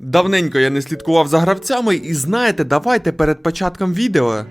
Давненько я не слідкував за гравцями, і знаєте, давайте перед початком відео.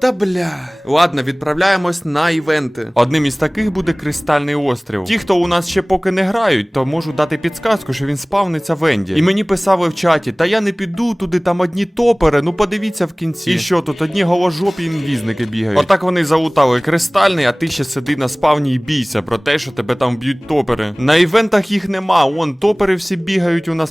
Да бля. Ладно, відправляємось на івенти. Одним із таких буде Кристальний острів. Ті, хто у нас ще поки не грають, то можу дати підсказку, що він спавниться в Енді. І мені писали в чаті, та я не піду туди, там одні топери, ну подивіться в кінці. І що тут одні голожопі інвізники бігають. Отак вони залутали кристальний, а ти ще сиди на спавні і бійся про те, що тебе там б'ють топери. На івентах їх нема, он топери всі бігають у нас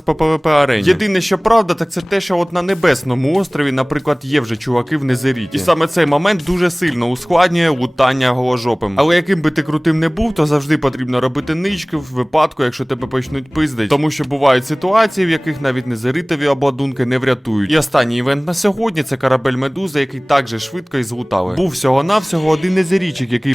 по ПВП арені. Єдине, що правда, так це те, що от на небесному острові, наприклад, є вже чуваки в Незеріті. І саме цей момент дуже сильно ускладнює лутання голожопим. Але яким би ти крутим не був, то завжди потрібно робити нички в випадку, якщо тебе почнуть пиздить. Тому що бувають ситуації, в яких навіть незеритові обладунки не врятують. І останній івент на сьогодні це корабель Медуза, який так же швидко і злутали. Був всього-навсього один незерічик, який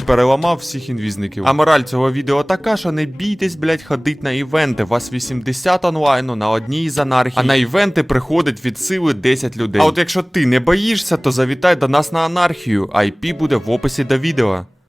переламав всіх інвізників. А мораль цього відео така, що не бійтесь, блять, ходить на івенти. Вас 80 онлайну на одній із анархій. А на івенти приходить від сили 10 людей. А от якщо ти не боїшся, то завітай до нас на анархію. IP буде в описі до відео.